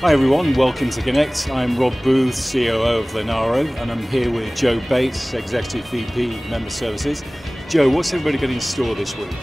Hi everyone, welcome to Connect. I'm Rob Booth, COO of Linaro, and I'm here with Joe Bates, Executive VP, Member Services. Joe, what's everybody going to store this week?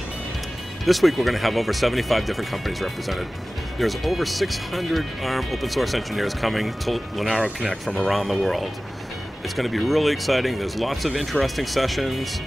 This week we're going to have over 75 different companies represented. There's over 600 ARM open source engineers coming to Linaro Connect from around the world. It's going to be really exciting. There's lots of interesting sessions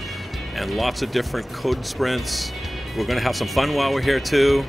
and lots of different code sprints. We're going to have some fun while we're here too.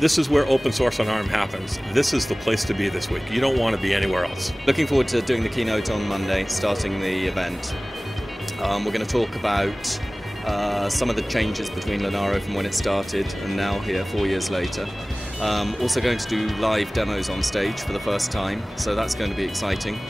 This is where open source on ARM happens. This is the place to be this week. You don't want to be anywhere else. Looking forward to doing the keynote on Monday, starting the event. Um, we're going to talk about uh, some of the changes between Linaro from when it started and now here, four years later. Um, also going to do live demos on stage for the first time, so that's going to be exciting.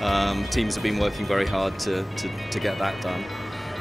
Um, teams have been working very hard to, to, to get that done.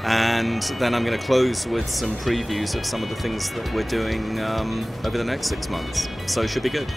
And then I'm going to close with some previews of some of the things that we're doing um, over the next six months. So it should be good.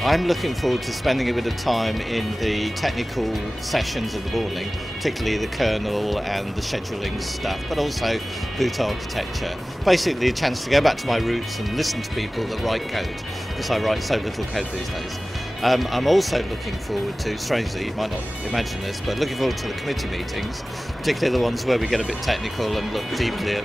I'm looking forward to spending a bit of time in the technical sessions of the morning, particularly the kernel and the scheduling stuff, but also boot architecture. Basically, a chance to go back to my roots and listen to people that write code, because I write so little code these days. Um, I'm also looking forward to, strangely, you might not imagine this, but looking forward to the committee meetings, particularly the ones where we get a bit technical and look deeply at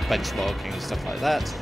benchmarking and stuff like that.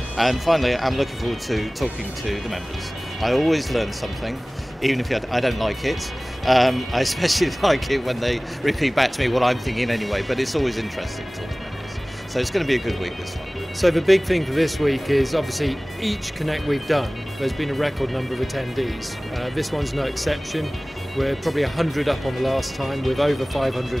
And finally, I'm looking forward to talking to the members. I always learn something, even if I don't like it. Um, I especially like it when they repeat back to me what I'm thinking anyway, but it's always interesting to talk to members. So it's going to be a good week this one. So the big thing for this week is obviously each Connect we've done, there's been a record number of attendees. Uh, this one's no exception. We're probably 100 up on the last time with over 500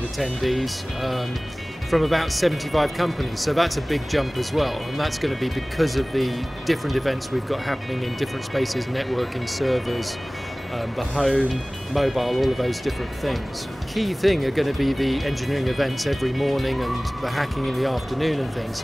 attendees. Um, from about 75 companies. So that's a big jump as well. And that's going to be because of the different events we've got happening in different spaces, networking, servers, um, the home, mobile, all of those different things. Key thing are going to be the engineering events every morning and the hacking in the afternoon and things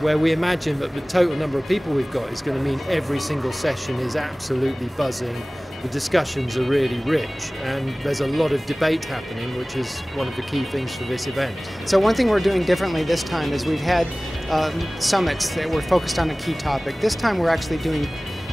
where we imagine that the total number of people we've got is going to mean every single session is absolutely buzzing the discussions are really rich and there's a lot of debate happening, which is one of the key things for this event. So one thing we're doing differently this time is we've had um, summits that were focused on a key topic. This time we're actually doing,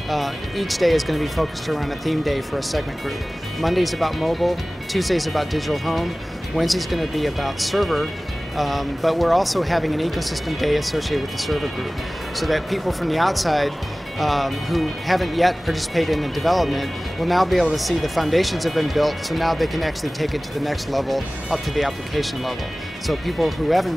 uh, each day is going to be focused around a theme day for a segment group. Monday's about mobile, Tuesday's about digital home, Wednesday's going to be about server, um, but we're also having an ecosystem day associated with the server group so that people from the outside um, who haven't yet participated in the development will now be able to see the foundations have been built, so now they can actually take it to the next level, up to the application level. So people who haven't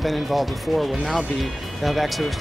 been involved before will now be have access,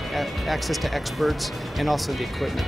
access to experts and also the equipment.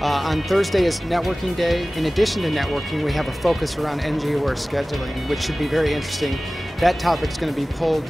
Uh, on Thursday is networking day. In addition to networking, we have a focus around energy-aware scheduling, which should be very interesting. That topic is going to be pulled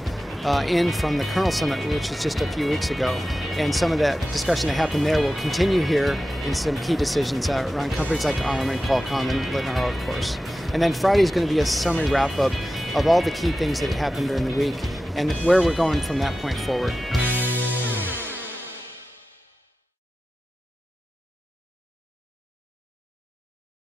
uh, in from the Kernel Summit, which was just a few weeks ago. And some of that discussion that happened there will continue here in some key decisions uh, around companies like ARM and Qualcomm and Linaro, of course. And then Friday is going to be a summary wrap up of all the key things that happened during the week and where we're going from that point forward.